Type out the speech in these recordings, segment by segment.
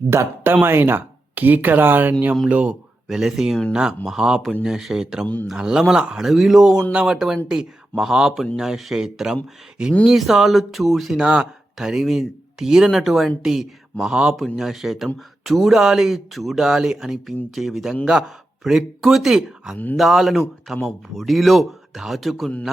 దట్టమైన కీకరారణ్యంలో వెలసి ఉన్న మహాపుణ్యక్షేత్రం నల్లమల అడవిలో ఉన్నటువంటి మహాపుణ్యక్షేత్రం ఎన్నిసార్లు చూసినా తరివి తీరనటువంటి మహాపుణ్యక్షేత్రం చూడాలి చూడాలి అనిపించే విధంగా ప్రకృతి అందాలను తమ ఒడిలో దాచుకున్న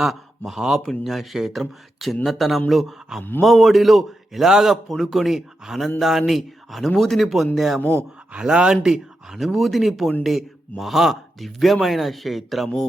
మహాపుణ్యక్షేత్రం చిన్నతనంలో అమ్మ ఒడిలో ఎలాగ పొనుకొని ఆనందాన్ని అనుభూతిని పొందామో అలాంటి అనుభూతిని పొందే మహా దివ్యమైన క్షేత్రము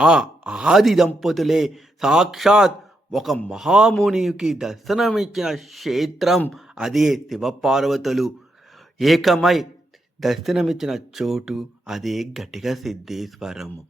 ఆ ఆది దంపతులే. సాక్షాత్ ఒక మహామునికి దర్శనమిచ్చిన క్షేత్రం అదే శివపార్వతులు. ఏకమై దర్శనమిచ్చిన చోటు అదే గట్టిగా సిద్ధేశ్వరము.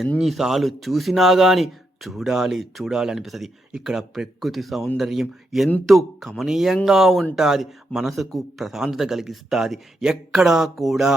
ఎన్నిసార్లు చూసినా కానీ చూడాలి చూడాలనిపిస్తుంది. ఇక్కడ ప్రకృతి సౌందర్యం ఎంతో కమనీయంగా ఉంటుంది. మనసుకు ప్రశాంతత కలిగిస్తుంది. ఎక్కడా కూడా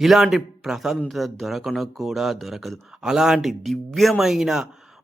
ఇలాంటి ప్రశాంతత దొరకన కూడా దొరకదు. అలాంటి దివ్యమైన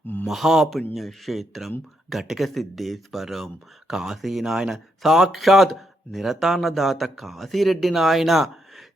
మహాపుణ్యక్షేత్రం ఘటక సిద్ధేశ్వరం కాశీ నాయన సాక్షాత్ నిరతాన్నదాత కాశీరెడ్డి నాయన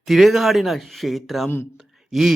తిరగాడిన క్షేత్రం ఈ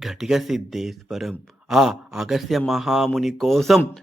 ఘటిక సిద్ధేశ్వరం ఆ అగస్త్య మహాముని కోసం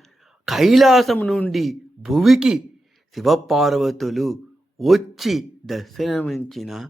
కైలాసం నుండి భువికి శివపార్వతులు వచ్చి దర్శనమించిన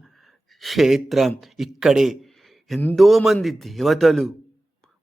క్షేత్రం. ఇక్కడే ఎంతోమంది దేవతలు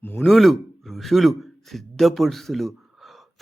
మునులు ఋషులు సిద్ధపురుషులు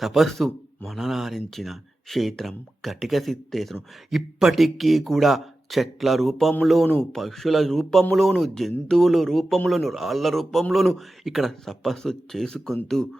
తపస్సు మననారించిన క్షేత్రం ఘటిక సిద్ధేశ్వరం. ఇప్పటికీ కూడా చెట్ల రూపంలోను పక్షుల రూపంలోను జంతువుల రూపంలోను రాళ్ళ రూపంలోను ఇక్కడ తపస్సు చేసుకుంటూ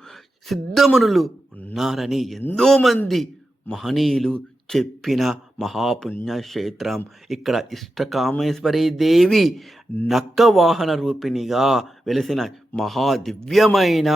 సిద్ధమునులు ఉన్నారని ఎంతోమంది మహనీయులు చెప్పిన మహాపుణ్యక్షేత్రం ఇక్కడ ఇష్టకామేశ్వరి దేవి నక్క వాహన రూపిణిగా వెలిసిన మహాదివ్యమైన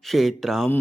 క్షేత్రం.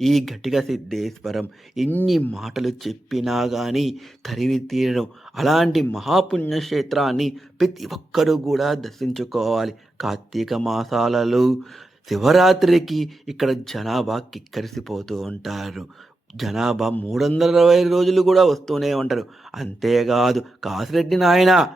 ఈ ఘటిక సిద్ధేశ్వరం ఎన్ని మాటలు చెప్పినా కానీ తరివి తీరడం అలాంటి మహాపుణ్యక్షేత్రాన్ని ప్రతి ఒక్కరూ కూడా దర్శించుకోవాలి. కార్తీక మాసాలలో శివరాత్రికి ఇక్కడ జనాభా కిక్కరిసిపోతూ ఉంటారు. జనాభా మూడు వందల అరవై రోజులు కూడా వస్తూనే ఉంటారు. అంతేకాదు కాసిరెడ్డి నాయన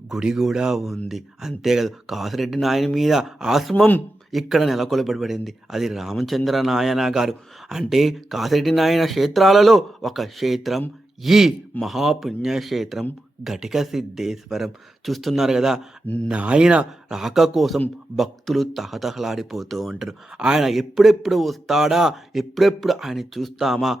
గుడి కూడా ఉంది. అంతేకాదు కాసిరెడ్డి నాయన మీద ఆశ్రమం ఇక్కడ నెలకొల్పబడింది. అది రామచంద్ర నాయన గారు. అంటే కాసిరెడ్డి నాయన క్షేత్రాలలో ఒక క్షేత్రం ఈ మహాపుణ్యక్షేత్రం ఘటిక సిద్ధేశ్వరం. చూస్తున్నారు కదా నాయన రాక కోసం భక్తులు తహతహలాడిపోతూ ఉంటారు. ఆయన ఎప్పుడెప్పుడు వస్తాడా ఎప్పుడెప్పుడు ఆయన చూస్తామా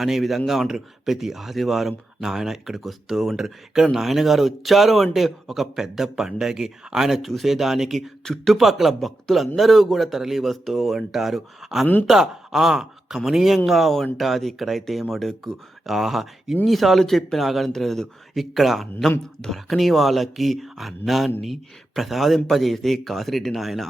అనే విధంగా ఉంటారు. ప్రతి ఆదివారం నాయన ఇక్కడికి వస్తూ ఉంటారు. ఇక్కడ నాయనగారు వచ్చారు అంటే ఒక పెద్ద పండగకి ఆయన చూసేదానికి చుట్టుపక్కల భక్తులందరూ కూడా తరలి వస్తూ ఉంటారు. అంత ఆ కమనీయంగా ఉంటుంది ఇక్కడైతే మడుక్కు. ఆహా ఇన్నిసార్లు చెప్పినా కానీ తెలియదు. ఇక్కడ అన్నం దొరకని వాళ్ళకి అన్నాన్ని ప్రసాదింపజేసే కాసిరెడ్డి నాయన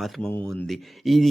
ఆశ్రమం ఉంది. ఇది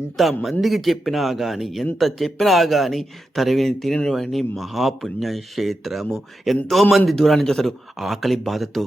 ఇంతమందికి చెప్పినా కానీ ఎంత చెప్పినా కానీ తరివి తినని మహాపుణ్యక్షేత్రము. ఎంతోమంది దూరాన్ని చూస్తారు వస్తారు ఆకలి బాధతో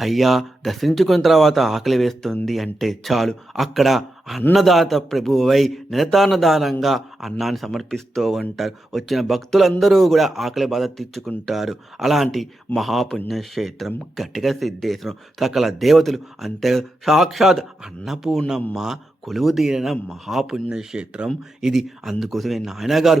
అయ్యా దర్శించుకున్న తర్వాత ఆకలి వేస్తుంది అంటే చాలు. అక్కడ అన్నదాత ప్రభువై నిరతాన్నదానంగా అన్నాన్ని సమర్పిస్తూ ఉంటారు. వచ్చిన భక్తులందరూ కూడా ఆకలి బాధ తీర్చుకుంటారు. అలాంటి మహాపుణ్యక్షేత్రం గట్టిగా సిద్ధేశ్వరం. సకల దేవతలు అంతే. సాక్షాత్ అన్నపూర్ణమ్మ కొలువు తీరిన మహాపుణ్యక్షేత్రం ఇది. అందుకోసమే నాయనగారు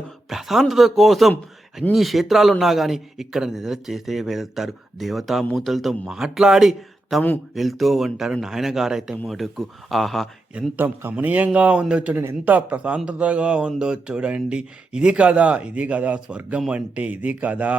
ప్రశాంతత కోసం అన్ని క్షేత్రాలు ఉన్నా కానీ ఇక్కడ నిద్ర చేసే వెళ్తారు. దేవతామూర్తులతో మాట్లాడి తాము వెళ్తూ ఉంటారు. నాయనగారైతే అయితే మటుకు ఆహా ఎంత కమనీయంగా ఉందో చూడండి ఎంత ప్రశాంతతగా ఉందో చూడండి. ఇది కదా ఇది కదా స్వర్గం అంటే ఇది కదా.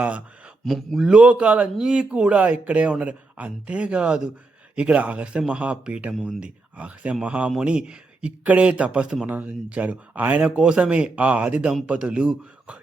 ముల్లోకాలన్నీ కూడా ఇక్కడే ఉన్నారు. అంతేకాదు ఇక్కడ అగస్య మహాపీఠం ఉంది. అగస్య మహాముని ఇక్కడే తపస్సు మనసించారు ఆయన కోసమే ఆ ఆది దంపతులు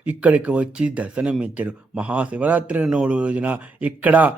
ఇక్కడికి వచ్చి దర్శనం ఇచ్చారు మహాశివరాత్రి నోడు రోజున ఇక్కడ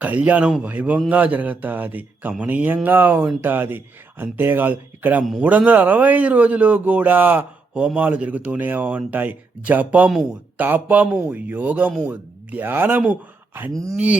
కళ్యాణం వైభవంగా జరుగుతుంది గమనీయంగా ఉంటుంది. అంతేకాదు ఇక్కడ మూడు వందల అరవై ఐదు రోజులు కూడా హోమాలు జరుగుతూనే ఉంటాయి. జపము తపము యోగము ధ్యానము అన్నీ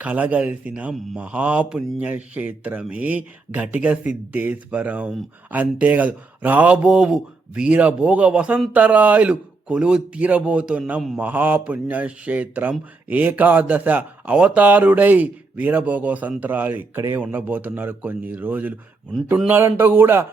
కలగలిసిన మహాపుణ్యక్షేత్రమే ఘటిక సిద్ధేశ్వరం అంతేకాదు రాబోవు వీరభోగ వసంతరాయలు కొలువు తీరబోతున్న మహాపుణ్యక్షేత్రం ఏకాదశ అవతారుడై వీరభోగ వసంతరాయలు ఇక్కడే ఉండబోతున్నారు. కొన్ని రోజులు ఉంటున్నారంట కూడా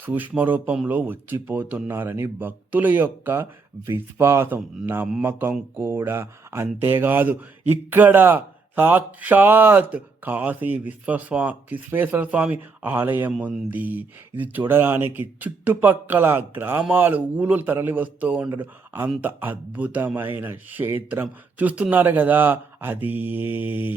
సూక్ష్మ రూపంలో వచ్చిపోతున్నారని భక్తుల యొక్క విశ్వాసం నమ్మకం కూడా. అంతేకాదు ఇక్కడ సాక్షాత్ కాశీ విశ్వస్వా విశ్వేశ్వర స్వామి ఆలయం ఉంది ఇది చూడడానికి చుట్టుపక్కల గ్రామాలు ఊళ్ళు తరలి వస్తూ ఉండడం. అంత అద్భుతమైన క్షేత్రం. చూస్తున్నారు కదా అది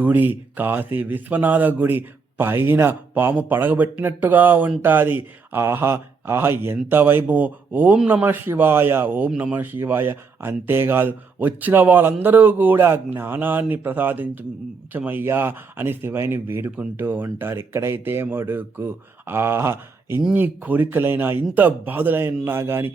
గుడి? కాశీ విశ్వనాథ గుడి. పైన పాము పడగబెట్టినట్టుగా ఉంటుంది. ఆహా ఆహా ఎంత వైభవం. ఓం నమ శివాయ ఓం నమ శివాయ. అంతేకాదు వచ్చిన వాళ్ళందరూ కూడా జ్ఞానాన్ని ప్రసాదించమయ్యా అని శివయ్యని వేడుకుంటూ ఉంటారు. ఎక్కడైతే మడుకు ఆహా ఎన్ని కోరికలైనా ఇంత బాధలైనా కానీ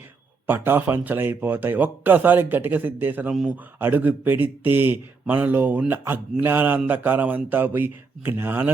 పటాఫంచలైపోతాయి ఒక్కసారి గటిక సిద్ధేశ్వరము అడుగు పెడితే మనలో ఉన్న అజ్ఞాన అంధకారం అంతా పోయి జ్ఞాన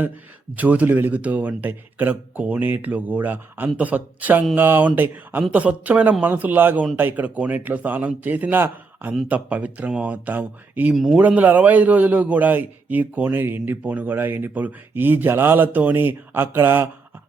జ్యోతులు వెలుగుతూ ఉంటాయి. ఇక్కడ కోనేట్లు కూడా అంత స్వచ్ఛంగా ఉంటాయి. అంత స్వచ్ఛమైన మనసులాగా ఉంటాయి. ఇక్కడ కోనేట్లో స్నానం చేసినా అంత పవిత్రం అవుతాము ఈ మూడు వందల అరవై ఐదు రోజులు కూడా ఈ కోనేరు ఎండిపోను కూడా ఎండిపోడు. ఈ జలాలతోని అక్కడ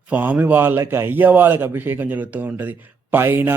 స్వామి వాళ్ళకి అయ్య వాళ్ళకి అభిషేకం జరుగుతూ ఉంటుంది. పైన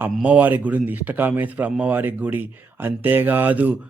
అమ్మవారి గుడి ఉంది. ఇష్టకామేశ్వర అమ్మవారి గుడి. అంతేకాదు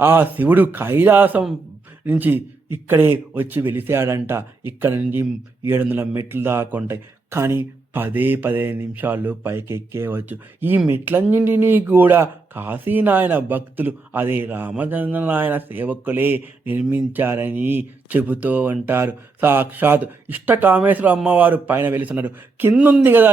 ఆ శివుడు కైలాసం నుంచి ఇక్కడే వచ్చి వెలిసాడంట. ఇక్కడ నుంచి ఏడు వందల మెట్లు దాకా ఉంటాయి. కానీ పదే పదే నిమిషాల్లో పైకెక్కేవచ్చు. ఈ మెట్లన్నింటినీ కూడా కాశీనాయన భక్తులు అదే రామచంద్ర నాయన సేవకులే నిర్మించారని చెబుతూ ఉంటారు. సాక్షాత్ ఇష్టకామేశ్వర అమ్మవారు పైన వెలిసినారు. కిందుంది కదా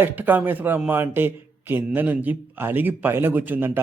ఇష్టకామేశ్వర అమ్మ అంటే కింద నుంచి అలిగి పైన కూర్చుందంట.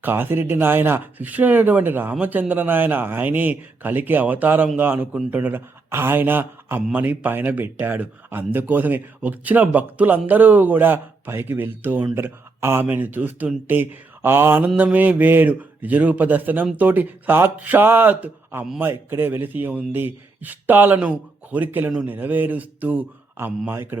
కాశిరెడ్డి నాయన శిష్యుడైనటువంటి రామచంద్ర నాయన ఆయనే కలికి అవతారంగా అనుకుంటున్నాడు. ఆయన అమ్మని పైన పెట్టాడు. అందుకోసమే వచ్చిన భక్తులందరూ కూడా పైకి వెళ్తూ ఉంటారు ఆమెను చూస్తుంటే ఆ ఆనందమే వేరు. నిజరూప దర్శనంతో సాక్షాత్ అమ్మ ఇక్కడే వెలిసి ఉంది. ఇష్టాలను కోరికలను నెరవేరుస్తూ అమ్మ ఇక్కడ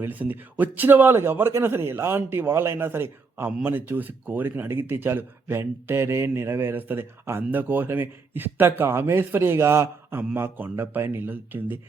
వెలిసింది. వచ్చిన వాళ్ళకి ఎవరికైనా సరే ఎలాంటి వాళ్ళైనా సరే అమ్మని చూసి కోరికను అడిగితే చాలు వెంటనే నెరవేరుస్తుంది. అందుకోసమే ఇష్ట కామేశ్వరిగా అమ్మ కొండపై నిలుచుంది.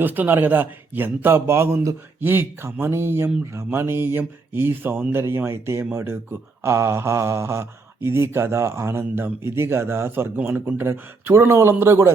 చూస్తున్నారు కదా ఎంత బాగుందో. ఈ కమనీయం రమణీయం ఈ సౌందర్యం అయితే మడుకు. ఆహాహా ఇది కదా ఆనందం ఇది కదా స్వర్గం అనుకుంటున్నారు. చూడని వాళ్ళందరూ కూడా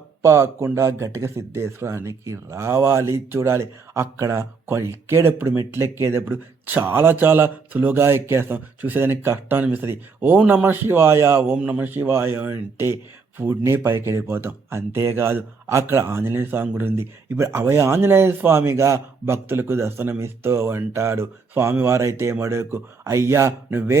తప్పకుండా గట్టిక సిద్ధేశ్వరానికి రావాలి చూడాలి. అక్కడ ఎక్కేటప్పుడు మెట్లు ఎక్కేటప్పుడు చాలా చాలా సులువుగా ఎక్కేస్తాం. చూసేదానికి కష్టం అనిపిస్తుంది. ఓం నమ శివాయ ఓం నమ శివాయ అంటే ఫుడ్నే పైకి వెళ్ళిపోతాం అంతేకాదు అక్కడ ఆంజనేయ స్వామి కూడా ఉంది. ఇప్పుడు అవయ ఆంజనేయ స్వామిగా భక్తులకు దర్శనం ఇస్తూ ఉంటాడు. స్వామివారైతే మడుకు అయ్యా నువ్వే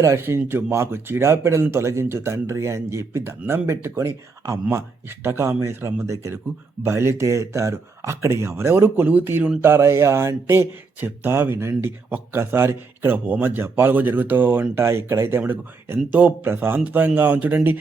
రక్షించు మాకు చీడాపిడలను తొలగించు తండ్రి అని చెప్పి దండం పెట్టుకొని అమ్మ ఇష్టకామేశ్వరమ్మ దగ్గరకు బయలుదేరుతారు. అక్కడ ఎవరెవరు కొలువు తీరుంటారయ్యా అంటే చెప్తా వినండి. ఒక్కసారి ఇక్కడ హోమ జపాలు కూడా జరుగుతూ ఉంటాయి. ఇక్కడైతే మనకు ఎంతో ప్రశాంతంగా చూడండి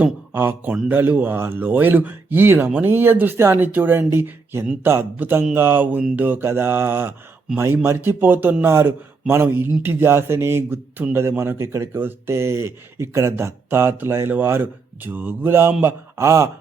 మొత్తం ఆ కొండలు ఆ లోయలు ఈ రమణీయ దృశ్యాన్ని చూడండి. ఎంత అద్భుతంగా ఉందో కదా. మై మర్చిపోతున్నారు. మనం ఇంటి జాసనే గుర్తుండదు మనకు ఇక్కడికి వస్తే. ఇక్కడ దత్తాత్రేయుల వారు జోగులాంబ ఆ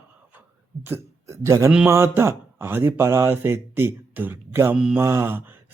జగన్మాత ఆది పరాశక్తి దుర్గమ్మ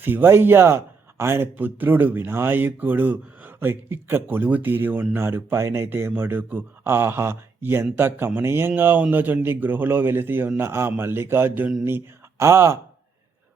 శివయ్య ఆయన పుత్రుడు వినాయకుడు ఇక్కడ కొలువు తీరి ఉన్నాడు. పైన అయితే మడుకు. ఆహా ఎంత కమనీయంగా ఉందో చూడండి. గృహలో వెలిసి ఉన్న ఆ మల్లికార్జున్ని. ఆ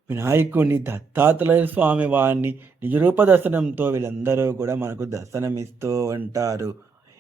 వినాయకుడిని దత్తాత్రేయ స్వామి వారిని నిజరూప దర్శనంతో వీళ్ళందరూ కూడా మనకు దర్శనమిస్తూ ఉంటారు.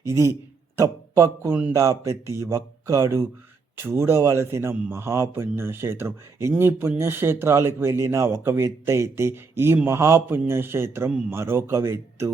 ఇది తప్పకుండా ప్రతి ఒక్కడు చూడవలసిన మహాపుణ్యక్షేత్రం. ఎన్ని పుణ్యక్షేత్రాలకు వెళ్ళినా ఒక వ్యక్తి అయితే ఈ మహాపుణ్యక్షేత్రం మరొక వ్యక్తు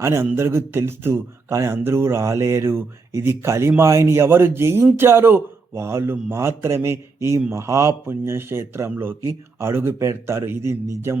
అని అందరికీ తెలుసు కానీ అందరూ రాలేరు. ఇది కలిమాయిని ఎవరు జయించారో వాళ్ళు మాత్రమే ఈ మహాపుణ్యక్షేత్రంలోకి అడుగు పెడతారు. ఇది నిజం.